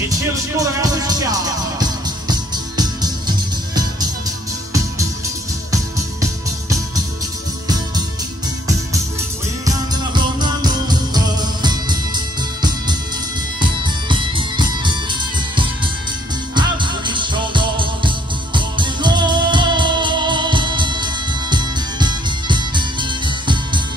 e your scurga la spiaggia. e